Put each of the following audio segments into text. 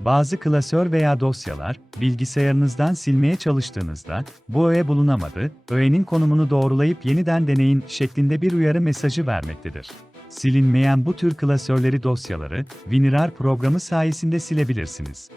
Bazı klasör veya dosyalar, bilgisayarınızdan silmeye çalıştığınızda, bu öğe bulunamadı, öğenin konumunu doğrulayıp yeniden deneyin şeklinde bir uyarı mesajı vermektedir. Silinmeyen bu tür klasörleri dosyaları, WinRAR programı sayesinde silebilirsiniz.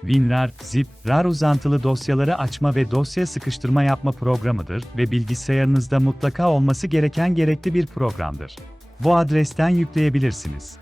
WinRAR, zip, RAR uzantılı dosyaları açma ve dosya sıkıştırma yapma programıdır ve bilgisayarınızda mutlaka olması gereken gerekli bir programdır. Bu adresten yükleyebilirsiniz.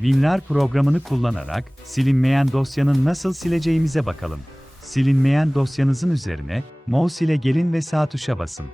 WinRAR programını kullanarak silinmeyen dosyanın nasıl sileceğimize bakalım. Silinmeyen dosyanızın üzerine mouse ile gelin ve sağ tuşa basın.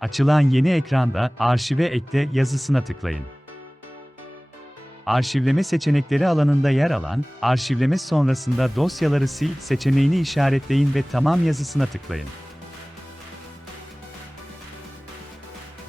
Açılan yeni ekranda Arşive ekle yazısına tıklayın. Arşivleme seçenekleri alanında yer alan Arşivleme sonrasında dosyaları sil seçeneğini işaretleyin ve Tamam yazısına tıklayın.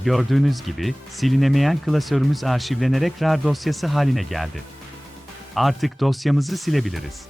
Gördüğünüz gibi, silinemeyen klasörümüz arşivlenerek RAR dosyası haline geldi. Artık dosyamızı silebiliriz.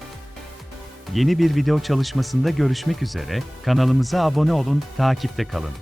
Yeni bir video çalışmasında görüşmek üzere, kanalımıza abone olun, takipte kalın.